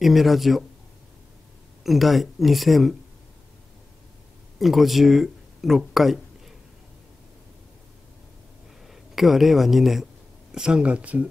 夢ラジオ。第2056回。今日は令和2年。3月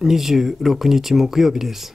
26日木曜日です。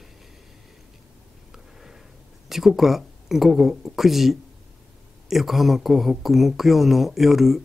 時刻は午後9時横浜港北木曜の夜。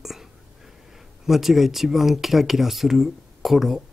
街が一番キラキラする頃。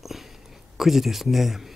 9時ですね。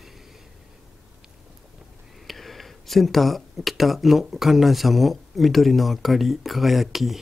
センター北の観覧車も緑の明かり輝き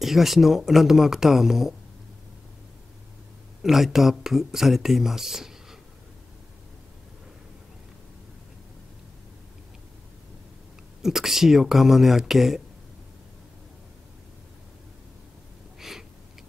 東のランドマークタワーもライトアップされています。美しい横浜の夜景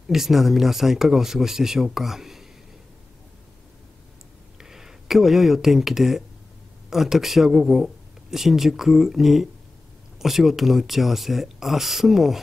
リスナーの皆さんいかがお過ごしでしょうか？今日は良いお天気で私は午後新宿にお仕事の打ち合わせ。明日も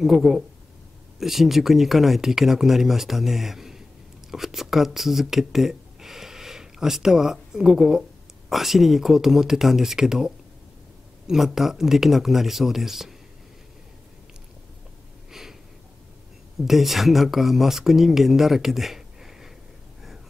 午後新宿に行かないといけなくなりましたね。2日続けて。明日は午後走りに行こうと思ってたんですけどまたできなくなりそうです。電車の中はマスク人間だらけで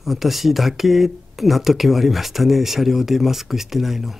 私だけな時もありましたね。車両でマスクしてないの。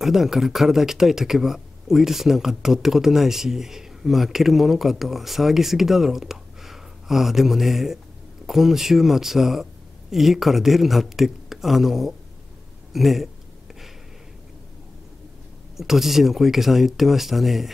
普段から体鍛えとけばウイルスなんかどってことないし負けるものかと騒ぎすぎだろうと。ああでもね今週末は家から出るなってあのね都知事の小池さん言ってましたね。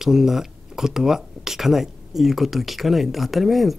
そんなことは聞かない言うことを聞かない。当たり前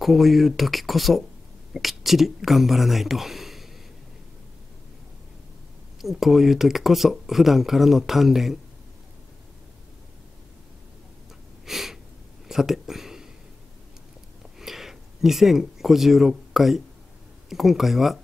こういう時こそきっちり頑張らないと。こういう時こそ普段からの鍛錬。さて。2056回。今回は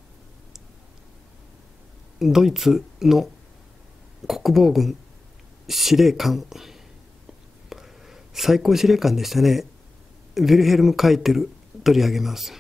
ドイツの国防軍司令官。最高司令官でしたね。ヴィルヘルム・カイテル取り上げます。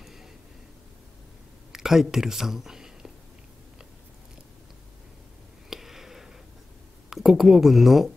カイテルさん。国防軍の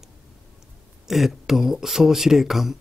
えっと総司令官。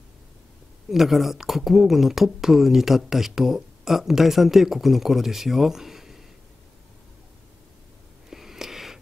だから国防軍のトップに立った人あ第三帝国の頃ですよ。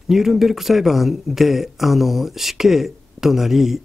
ニュールンベルク裁判であの死刑となり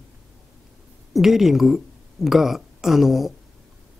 ゲーリングがあの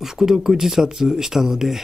服毒自殺したので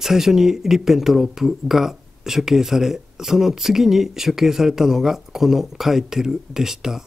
最初にリッペントロープが処刑されその次に処刑されたのがこのカイテルでした。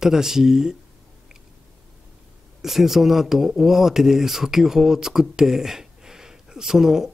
ただし戦争の後大慌てで訴求法を作ってその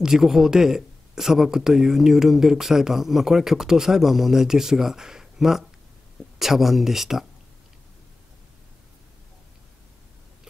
事後法で裁くというニュールンベルク裁判、まあ、これは極東裁判も同じですが、まあ、茶番でした。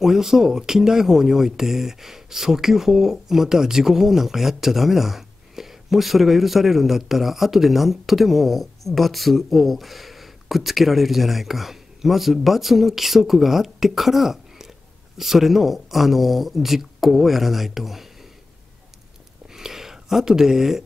およそ近代法において訴求法または事後法なんかやっちゃダメだ。もしそれが許されるんだったら後で何とでも罰をくっつけられるじゃないか。まず罰の規則があってからそれのあの実行をやらないと。後で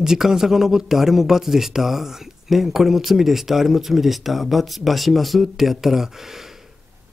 時間遡ってあれも罰でした、ね、これも罪でした。あれも罪でした。罰罰しますってやったら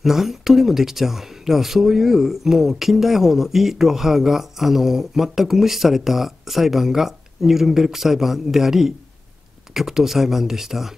何とでもできちゃう。だからそういうもう近代法のイロハがあの全く無視された裁判がニュルンベルク裁判であり極東裁判でした。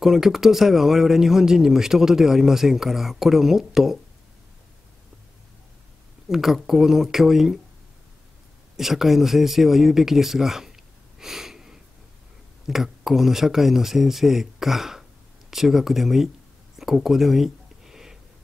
この極東裁判は我々日本人にも一言ではありませんからこれをもっと学校の教員社会の先生は言うべきですが学校の社会の先生が中学でもいい高校でもいい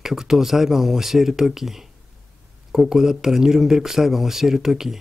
極東裁判を教える時高校だったらニュルンベルク裁判を教える時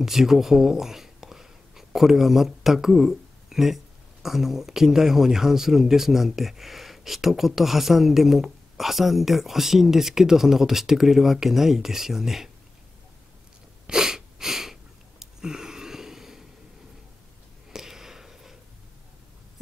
事後法これは全くねあの近代法に反するんですなんて一言挟んでも挟んでほしいんですけどそんなことしてくれるわけないですよね。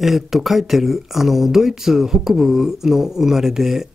えー、っと書いてるあのドイツ北部の生まれで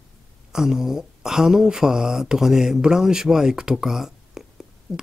あのハノーファーとかねブラウンシュバイクとか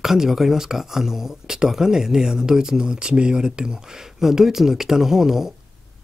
漢字わかりますか？あのちょっとわかんないよねあのドイツの地名言われても、まあ、ドイツの北の方の、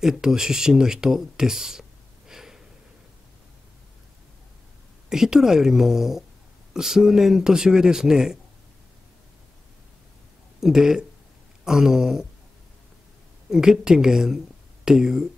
えっと、出身の人です。ヒトラーよりも数年年上ですね。であのゲッティンゲンっていう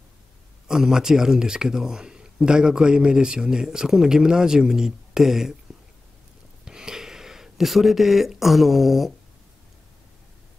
あの町があるんですけど大学が有名ですよね。そこのギムナージウムに行ってでそれであの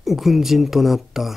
軍人となった。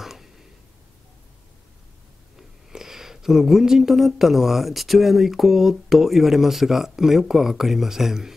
その軍人となったのは父親の意向と言われますが、まあ、よくは分かりません。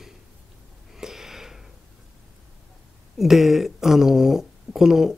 であのこの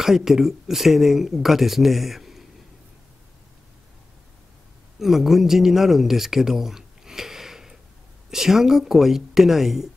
書いてる青年がですねまあ軍人になるんですけど師範学校は行ってない。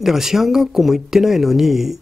だから師範学校も行ってないのに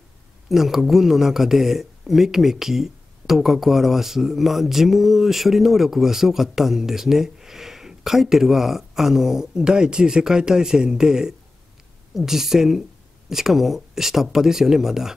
なんか軍の中でめきめき頭角を現す、まあ、事務処理能力がすごかったんですね。カイテルはあの第一次世界大戦で実践しかも下っ端ですよねまだ。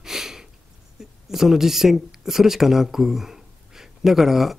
その実践それしかなく。だから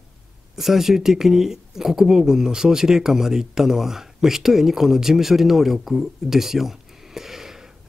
最終的に国防軍の総司令官まで行ったのはまあひとえにこの事務処理能力ですよ。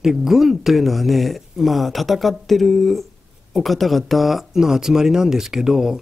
で軍というのはねまあ戦ってるお方々の集まりなんですけど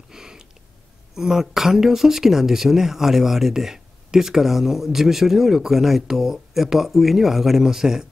まあ官僚組織なんですよねあれはあれで。ですからあの事務処理能力がないとやっぱ上には上がれません。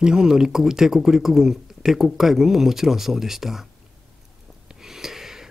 日本の陸帝国陸軍帝国海軍ももちろんそうでした。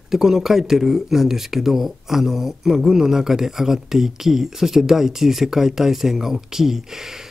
でこの書いてるなんですけどあの、まあ、軍の中で上がっていきそして第一次世界大戦が起き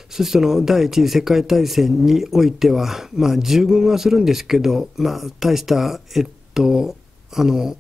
そしてその第一次世界大戦においては、まあ、従軍はするんですけど、まあ、大したえっとあの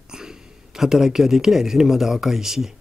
働きはできないですねまだ若いし。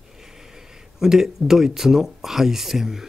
でドイツの敗戦。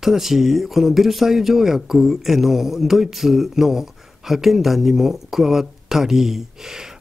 ただしこのベルサイユ条約へのドイツの派遣団にも加わったり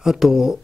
あと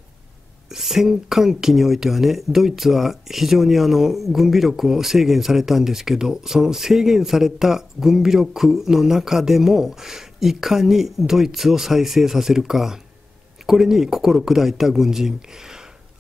戦艦機においてはねドイツは非常にあの軍備力を制限されたんですけどその制限された軍備力の中でもいかにドイツを再生させるかこれに心砕いた軍人。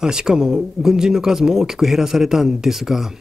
あしかも軍人の数も大きく減らされたんですが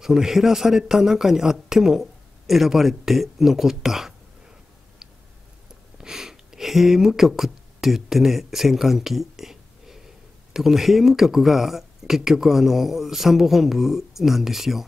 その減らされた中にあっても選ばれて残った。兵務局って言ってね戦艦機。でこの兵務局が結局あの参謀本部なんですよ。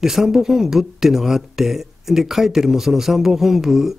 で参謀本部っていうのがあってで書いてるもその参謀本部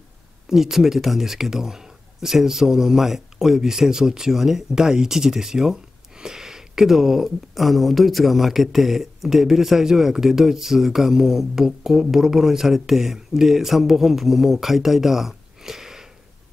に詰めてたんですけど戦争の前および戦争中はね第一次ですよ。けどあのドイツが負けてでベルサイユ条約でドイツがもうボボロボロにされてで参謀本部ももう解体だ。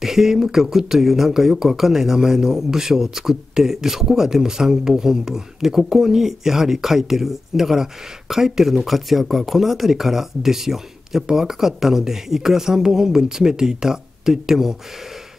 兵務局というなんかよくわかんない名前の部署を作ってでそこがでも参謀本部。でここにやはり書いてる。だから書いてるの活躍はこの辺りからですよ。やっぱ若かったのでいくら参謀本部に詰めていたと言っても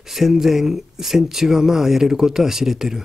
戦前戦中はまあやれることは知れてる。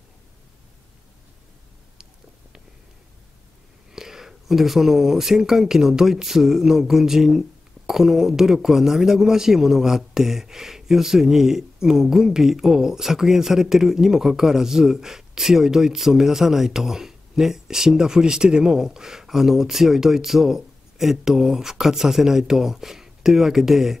でその戦艦機のドイツの軍人この努力は涙ぐましいものがあって要するにもう軍備を削減されてるにもかかわらず強いドイツを目指さないと、ね、死んだふりしてでもあの強いドイツを、えっと、復活させないとというわけで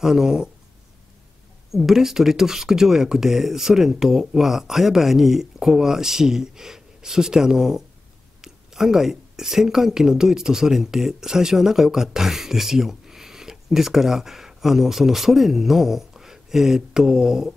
あのブレスト・リトフスク条約でソ連とは早々に講和しそしてあの案外戦艦機のドイツとソ連って最初は仲良かったんですよ。ですからあのそのソ連のえー、と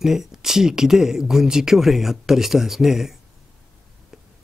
ね地域で軍事教練やったりしたんですね。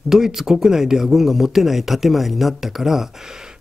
ドイツ国内では軍が持てない建前になったから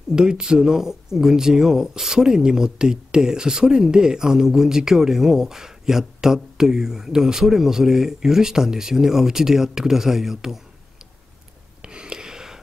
ドイツの軍人をソ連に持って行ってソ連であの軍事教練をやったという。だからソ連もそれ許したんですよね。あうちでやってくださいよと。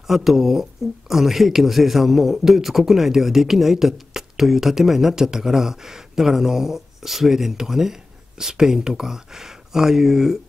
あとあの兵器の生産もドイツ国内ではできないとという建前になっちゃったからだからあのスウェーデンとかねスペインとかああいう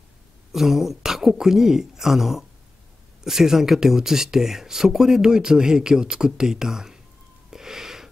その他国にあの生産拠点を移してそこでドイツの兵器を作っていた。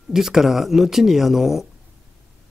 ですから後にあの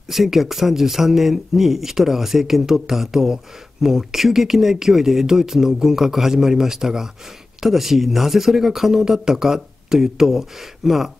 1933年にヒトラーが政権取った後もう急激な勢いでドイツの軍拡始まりましたがただしなぜそれが可能だったかというとまあ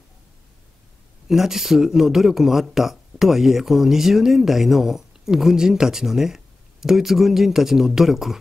ナチスの努力もあったとはいえこの20年代の軍人たちのねドイツ軍人たちの努力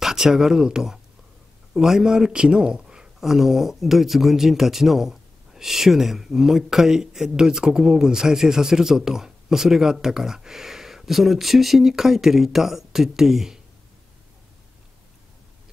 立ち上がるぞと。ワイマール期のあのドイツ軍人たちの執念もう一回ドイツ国防軍再生させるぞと、まあ、それがあったから。でその中心に書いてる板と言っていい。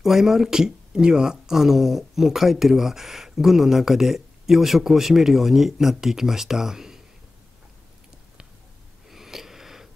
ワイマール期にはあのもう書いてるは軍の中で要職を占めるようになっていきました。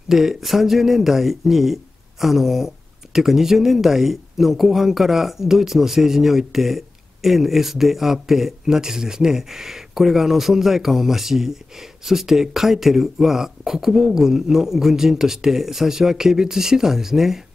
で30年代にあのっていうか20年代の後半からドイツの政治において NSDAP ナチスですね。これがあの存在感を増しそしてカイテルは国防軍の軍人として最初は軽蔑してたんですね。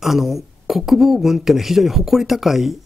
あの国防軍っていうのは非常に誇り高い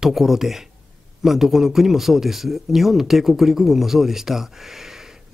ところでまあどこの国もそうです。日本の帝国陸軍もそうでした。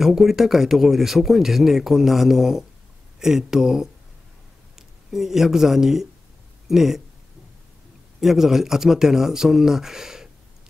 誇り高いところでそこにですねこんなあのえっ、ー、とヤクザにねヤクザが集まったようなそんな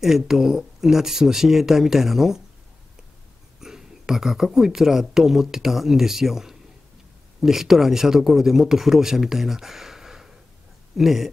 えっ、ー、とナチスの親衛隊みたいなの？バカかこいつらと思ってたんですよ。でヒトラーにしたところで元不老者みたいな。ね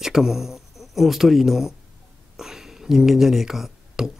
しかもオーストリーの人間じゃねえかと。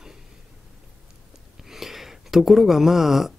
ところがまあ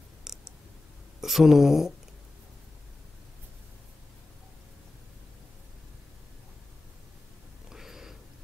その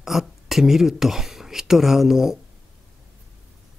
会ってみるとヒトラーの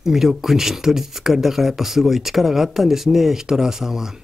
魅力に取りつかれだからやっぱすごい力があったんですねヒトラーさんは。だか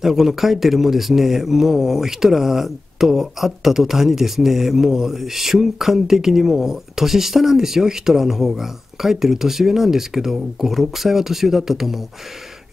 らこの書いてるもですねもうヒトラーと会った途端にですねもう瞬間的にもう年下なんですよヒトラーの方が。書いてる年上なんですけど56歳は年上だったと思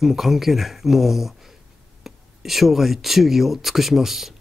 うもう関係ない。もう生涯忠義を尽くします。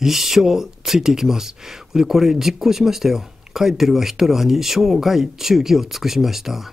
一生ついていきます。でこれ実行しましたよ。書いてるはヒトラーに生涯忠義を尽くしました。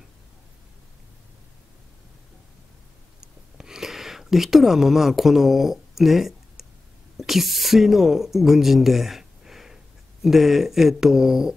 でヒトラーもまあこのね生粋の軍人ででえっ、ー、と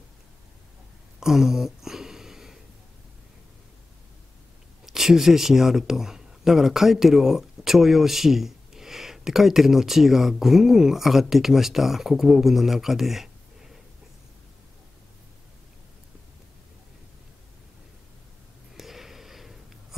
あの忠誠心あるとだから書いてるを重用しでカイテルの地位がぐんぐん上がっていきました国防軍の中で。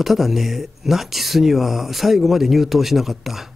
ただねナチスには最後まで入党しなかった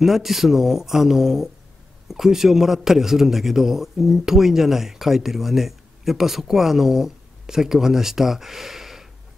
ナチスのあの勲章をもらったりはするんだけど党員じゃない書いてるはね。やっぱそこはあのさっきお話した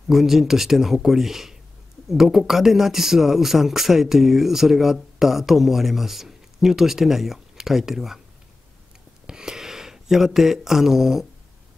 軍人としての誇りどこかでナチスはうさんくさいというそれがあったと思われます。入党してないよ書いてるわ。やがてあの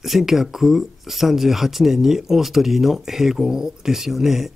1938年にオーストリーの併合ですよね。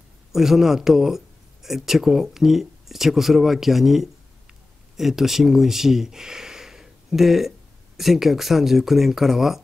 その後チェコにチェコスロバキアに、えっと、進軍しで1939年からは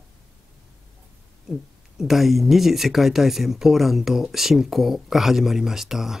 第二次世界大戦ポーランド侵攻が始まりました。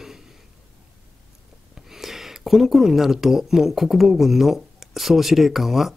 この頃になるともう国防軍の総司令官は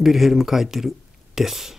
ビルヘルム・カイテルです。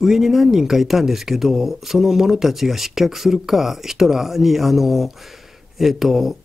上に何人かいたんですけどその者たちが失脚するかヒトラーにあのえっ、ー、と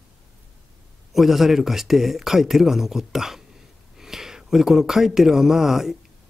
追い出されるかしてカイテルが残ったでこのカイテルはまあ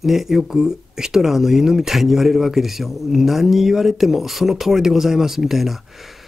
ね、よくヒトラーの犬みたいに言われるわけですよ。何言われてもその通りでございますみたいな。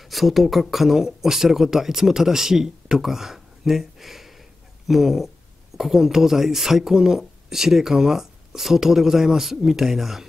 総統閣下のおっしゃることはいつも正しいとか、ね。もう、古今東西最高の司令官は総統でございますみたいな。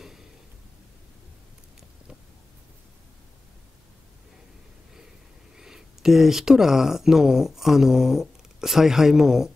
で、ヒトラーのあの采配も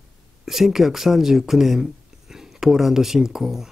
1939年ポーランド侵攻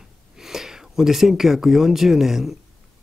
で1940年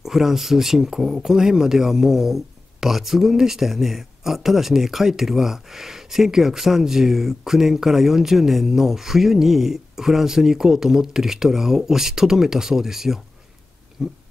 フランス侵攻この辺まではもう抜群でしたよね。あただしね、カイテルは1939年から40年の冬にフランスに行こうと思ってるヒトラーを押しとどめたそうですよ。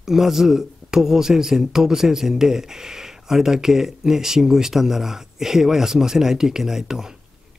まず東方戦線、東部戦線であれだけね、進軍したんなら兵は休ませないといけないと。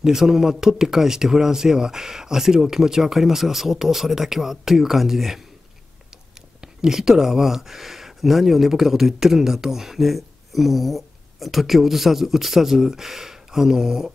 で、そのまま取って返してフランスへは焦るお気持ちは分かりますが、相当それだけはという感じで。で、ヒトラーは何を寝ぼけたこと言ってるんだと。ね、もう時を移さず、移さず、あの、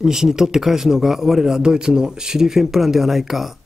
西に取って返すのが我らドイツのシュリーフェンプランではないか。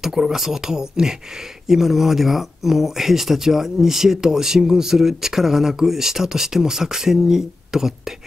ところが相当ね、今のままではもう兵士たちは西へと進軍する力がなく、したとしても作戦にとかって、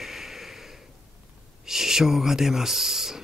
支障が出ます。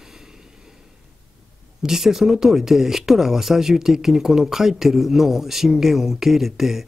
実際その通りでヒトラーは最終的にこのカイテルの進言を受け入れて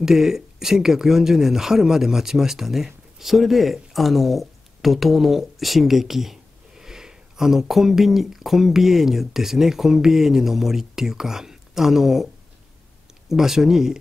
で1940年の春まで待ちましたねそれであの怒涛の進撃あのコンビニコンビエーニュですね。コンビエーニュの森っていうかあの場所に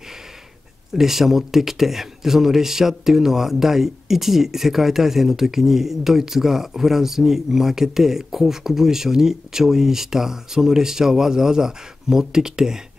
列車持ってきてでその列車っていうのは第一次世界大戦の時にドイツがフランスに負けて降伏文書に調印したその列車をわざわざ持ってきて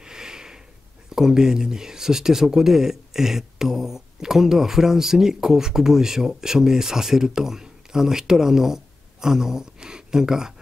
コンビエーニュに。そしてそこで、えー、っと今度はフランスに降伏文書署名させると。あのヒトラーのあのなんか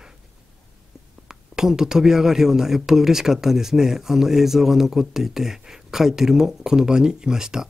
ポンと飛び上がるようなよっぽど嬉しかったんですね。あの映像が残っていて書いてるもこの場にいました。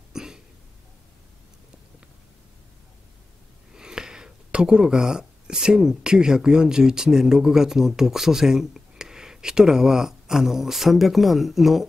ところが1941年6月の独ソ戦。ヒトラーはあの300万の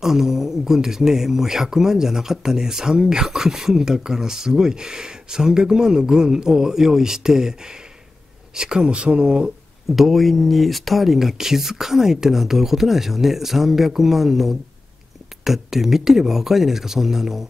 あの軍ですね。もう100万じゃなかったね。300万だからすごい。300万の軍を用意してしかもその動員にスターリンが気づかないっていうのはどういうことなんでしょうね。300万のだって見てれば若いじゃないですか。そんなの。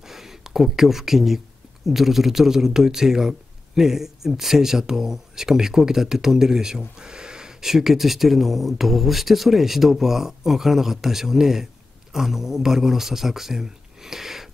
国境付近にゾロゾロゾロゾロドイツ兵がね戦車としかも飛行機だって飛んでるでしょう。集結してるのをどうしてソ連指導部は分からなかったんでしょうね。あのバルバロッサ作戦。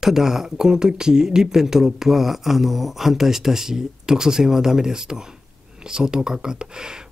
ただこの時リッペントロップはあの反対したし独ソ戦はダメですと。相当かかと。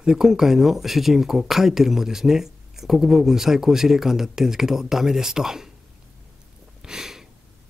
で今回の主人公カイテルもですね国防軍最高司令官だってるんですけどダメですと。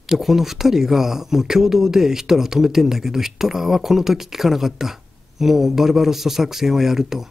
でこの2人がもう共同でヒトラーを止めてんだけどヒトラーはこの時聞かなかった。もうバルバロッサ作戦はやると。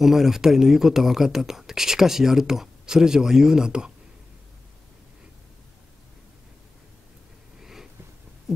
お前ら2人の言うことは分かったと。しかしやると。それ以上は言うなと。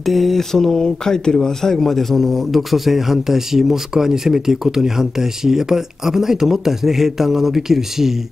でそのカイテルは最後までその独ソ戦に反対しモスクワに攻めていくことに反対しやっぱり危ないと思ったんですね。兵隊が伸びきるし、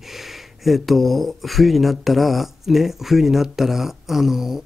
えーと、冬になったらね冬になったらあの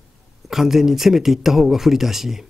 完全に攻めていった方が不利だし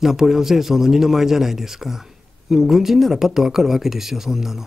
ナポレオン戦争の二の舞じゃないですか。軍人ならパッと分かるわけですよそんなの。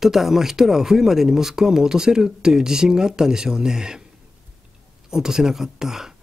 ただまあヒトラーは冬までにモスクワも落とせるという自信があったんでしょうね。落とせなかった。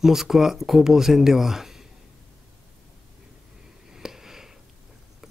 モスクワ攻防戦では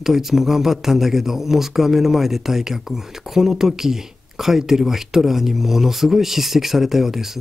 ドイツも頑張ったんだけどモスクワ目の前で退却。この時カイテルはヒトラーにものすごい叱責されたようです。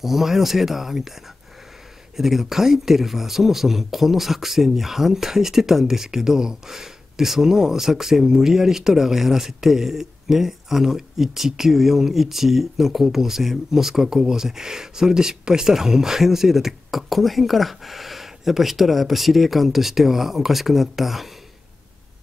お前のせいだみたいな。だけどカイテルはそもそもこの作戦に反対してたんですけどでその作戦無理やりヒトラーがやらせてね、あの1941の攻防戦モスクワ攻防戦。それで失敗したらお前のせいだってこの辺からやっぱヒトラーやっぱ司令官としてはおかしくなった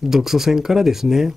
独ソ戦からですね。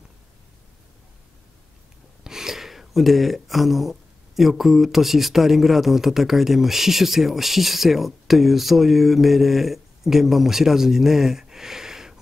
であの翌年スターリングラードの戦いでも死守せよ死守せよというそういう命令現場も知らずにね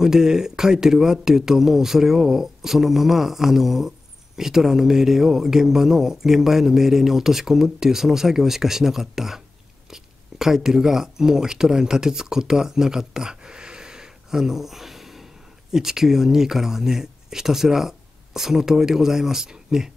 で書いてるわっていうともうそれをそのままあのヒトラーの命令を現場の現場への命令に落とし込むっていうその作業しかしなかった。書いてるがもうヒトラーに立てつくことはなかった。あの1942からはねひたすらその通りでございます。ね。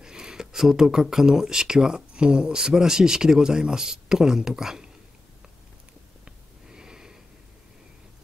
総統閣下の指揮はもう素晴らしい指揮でございます。とかなんとか。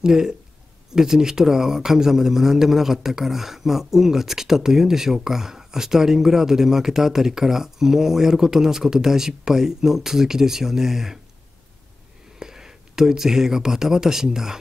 で別にヒトラーは神様でも何でもなかったからまあ運が尽きたというんでしょうか。スターリングラードで負けたあたりからもうやることなすこと大失敗の続きですよね。ドイツ兵がバタバタ死んだ。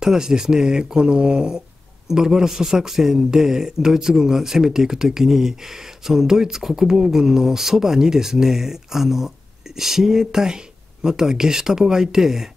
ただしですねこのバルバロッサ作戦でドイツ軍が攻めていくときにそのドイツ国防軍のそばにですねあの親衛隊またはゲシュタポがいて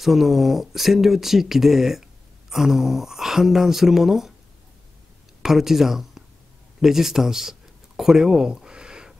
その占領地域であの反乱する者パルチザンレジスタンスこれを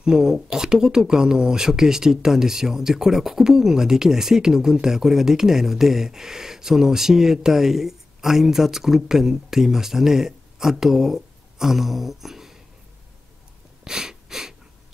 もうことごとくあの処刑していったんですよ。で、これは国防軍ができない、正規の軍隊はこれができないので、その親衛隊、アインザツグルッペンって言いましたね。あと、あの、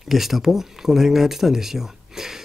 ゲシュタポこの辺がやってたんですよ。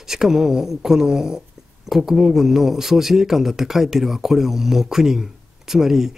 しかも、この国防軍の総司令官だったカイテルはこれを黙認。つまり、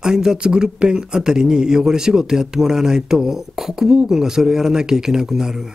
アインザッツグルッペンあたりに汚れ仕事やってもらわないと国防軍がそれをやらなきゃいけなくなる。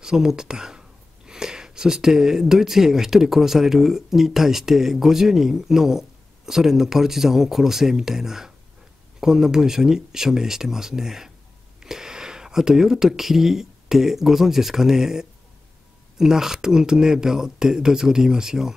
そう思ってた。そしてドイツ兵が1人殺されるに対して50人のソ連のパルチザンを殺せみたいなこんな文書に署名してますね。あと夜と霧ってご存知ですかね。ナット・ウント・ネーベルってドイツ語で言いますよ。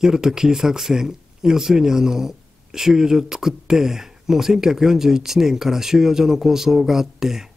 夜と霧作戦。要するにあの収容所を作ってもう1941年から収容所の構想があって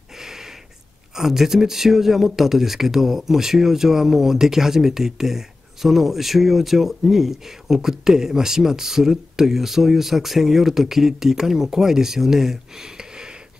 あ絶滅収容所はもっと後ですけどもう収容所はもうでき始めていてその収容所に送って、まあ、始末するというそういう作戦夜と霧っていかにも怖いですよね。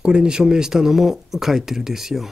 これに署名したのも書いてるですよ。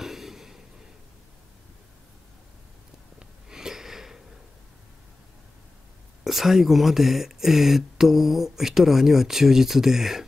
最後まで、えー、っとヒトラーには忠実で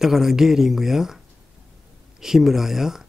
だからゲーリングやヒムラーや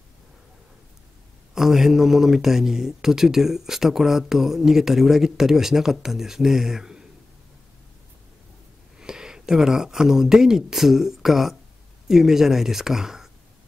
あの辺のものみたいに途中でスタコラーと逃げたり裏切ったりはしなかったんですね。だからあのデイニッツが有名じゃないですか。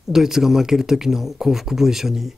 ドイツが負ける時の降伏文書に。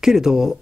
けれど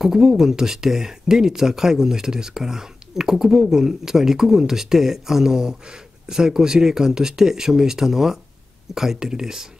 国防軍としてデイニッツは海軍の人ですから国防軍つまり陸軍としてあの最高司令官として署名したのはカイテルです。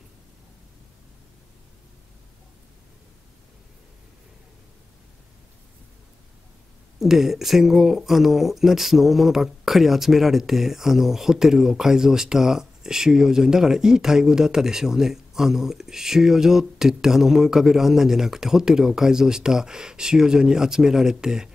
で戦後あのナチスの大物ばっかり集められてあのホテルを改造した収容所にだからいい待遇だったでしょうねあの収容所って言ってあの思い浮かべるあんなんじゃなくてホテルを改造した収容所に集められて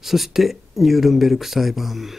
そしてニュールンベルク裁判。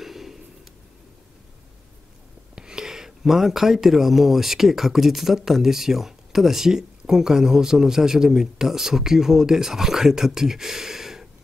まあ書いてるはもう死刑確実だったんですよ。ただし今回の放送の最初でも言った訴求法で裁かれたという、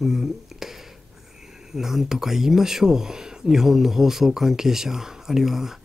うん、なんとか言いましょう。日本の放送関係者あるいは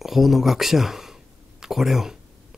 法の学者これを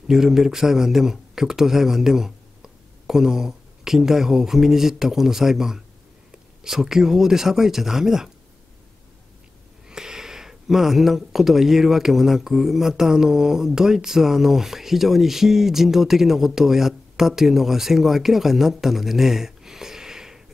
ニュールンベルク裁判でも極東裁判でもこの近代法を踏みにじったこの裁判。訴求法で裁いちゃダメだ。まあ、あんなことが言えるわけもなく、またあの、ドイツはあの、非常に非人道的なことをやったというのが戦後明らかになったのでね、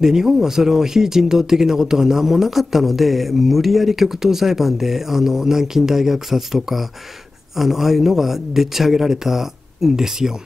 で、日本はそれを非人道的なことが何もなかったので、無理やり極東裁判で、あの、南京大虐殺とか、あの、ああいうのがでっち上げられたんですよ。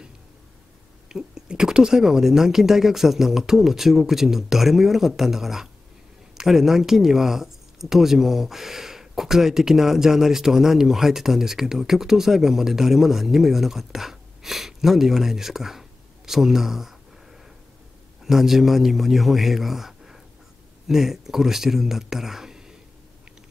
極東裁判まで南京大虐殺なんか当の中国人の誰も言わなかったんだから。あれ南京には当時も国際的なジャーナリストが何人も入ってたんですけど極東裁判まで誰も何にも言わなかった。なんで言わないんですか？そんな何十万人も日本兵がね殺してるんだったら。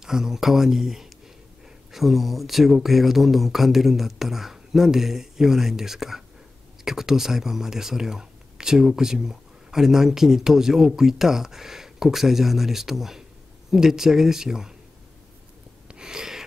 あの川にその中国兵がどんどん浮かんでるんだったらなんで言わないんですか？極東裁判までそれを中国人もあれ南京に当時多くいた国際ジャーナリストもでっち上げですよ。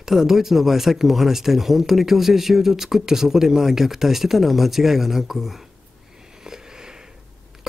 ただドイツの場合さっきもお話したように本当に強制収容所を作ってそこでまあ虐待してたのは間違いがなく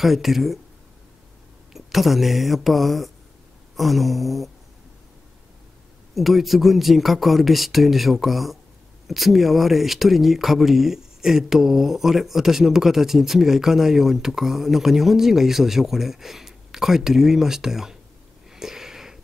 書いてる。ただねやっぱあのドイツ軍人核あるべしというんでしょうか。罪は我一人にかぶりえっ、ー、と、あれ、私の部下たちに罪がいかないようにとか、なんか日本人が言いそうでしょ、これ。書いてる言いましたよ。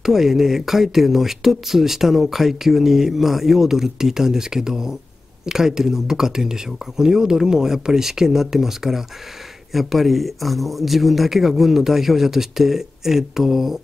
とはいえね、書いてるの一つ下の階級に、まあ、ヨードルって言ったんですけど、書いてるの部下というんでしょうか。このヨードルもやっぱり死刑になってますから、やっぱりあの自分だけが軍の代表者として、えーと、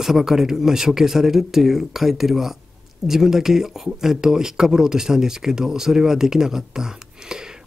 裁かれる、まあ、処刑されるっていう書いてるは自分だけ、えーと、引っかぶろうとしたんですけどそれはできなかった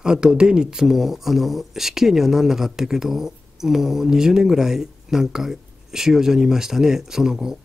あとデイニッツもあの死刑にはなんなかったけどもう20年ぐらいなんか収容所にいましたねその後。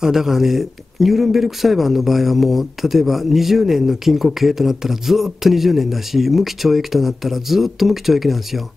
あだからねニュールンベルク裁判の場合はもう例えば20年の禁錮刑となったらずっと20年だし無期懲役となったらずっと無期懲役なんですよ。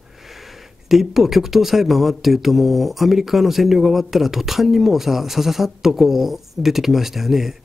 で一方極東裁判はっていうともうアメリカの占領が終わったら途端にもうささささっとこう出てきましたよね。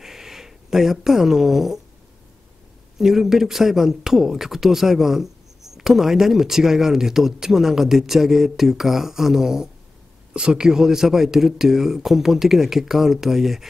だやっぱりあのニュルンベルク裁判と極東裁判との間にも違いがあるんでどっちもなんかでっち上げっていうかあの訴求法で裁いてるっていう根本的な結果あるとはいえ、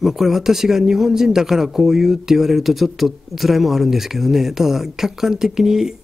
まあ、これ私が日本人だからこう言うって言われるとちょっと辛いもんあるんですけどね。ただ客観的に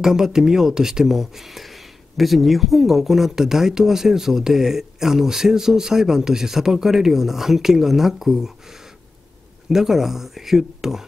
頑張ってみようとしても別に日本が行った大東亜戦争であの戦争裁判として裁かれるような案件がなくだからヒュッと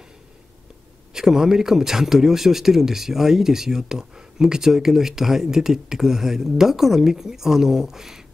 しかもアメリカもちゃんと了承してるんですよあいいですよと。無期懲役の人、はい、出て行ってください。だからみ、あの、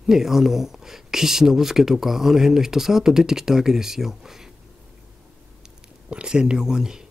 ね、あの、岸信介とか、あの辺の人、さーっと出てきたわけですよ。占領後に。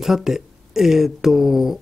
さて、えっ、ー、と、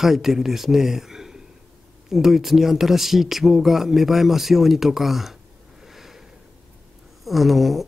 書いてるですね。ドイツに新しい希望が芽生えますようにとかあの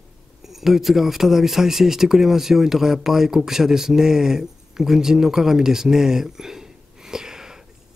ドイツが再び再生してくれますようにとかやっぱ愛国者ですね。軍人の鏡ですね。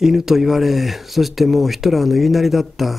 犬と言われそしてもうヒトラーの言いなりだった。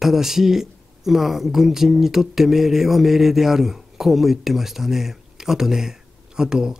ただしまあ軍人にとって命令は命令である。こうも言ってましたね。あとねあと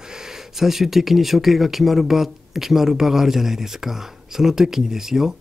最終的に処刑が決まる場決まる場があるじゃないですか。その時にですよ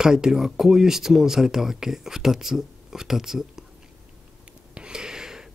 書いてるはこういう質問されたわけ。2つ。2つ。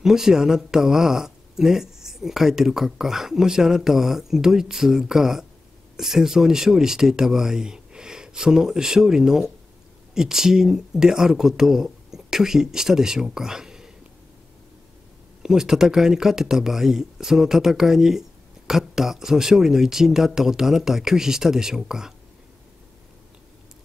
もしあなたはね書いてるかかもしあなたはドイツが戦争に勝利していた場合その勝利の一員であることを拒否したでしょうか。もし戦いに勝ってた場合その戦いに勝ったその勝利の一員であったことをあなたは拒否したでしょうか。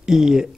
いいえ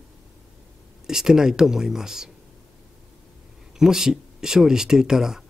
してないと思います。もし勝利していたら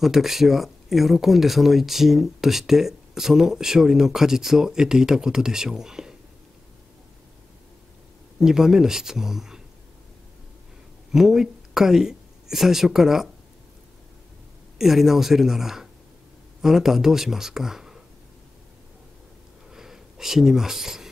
私は喜んでその一員としてその勝利の果実を得ていたことでしょう。2番目の質問。もう一回最初からやり直せるならあなたはどうしますか？死にます。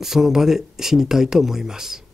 その場で死にたいと思います。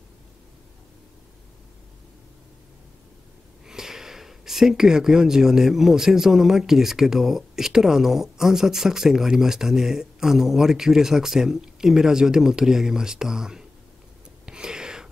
1944年もう戦争の末期ですけどヒトラーの暗殺作戦がありましたね。あのワルキューレ作戦夢ラジオでも取り上げました。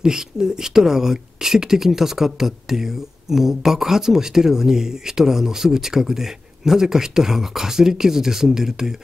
でヒトラーが奇跡的に助かったっていうもう爆発もしてるのにヒトラーのすぐ近くでなぜかヒトラーがかすり傷で済んでるという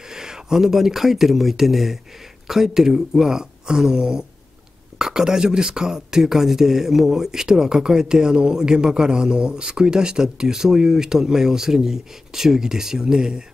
あの場に書いてるもいてね書いてるはあの閣下大丈夫ですか？っていう感じでもうヒトラー抱えてあの現場からあの救い出したっていうそういう人、まあ、要するに忠義ですよね。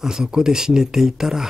あそこで死ねていたら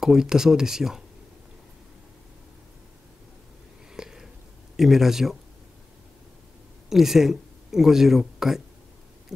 こう言ったそうですよ。夢ラジオ。2056回。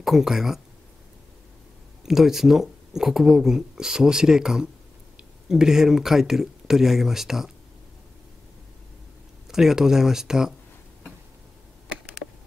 今回はドイツの国防軍総司令官ビルヘルム・カイテル取り上げました。ありがとうございました。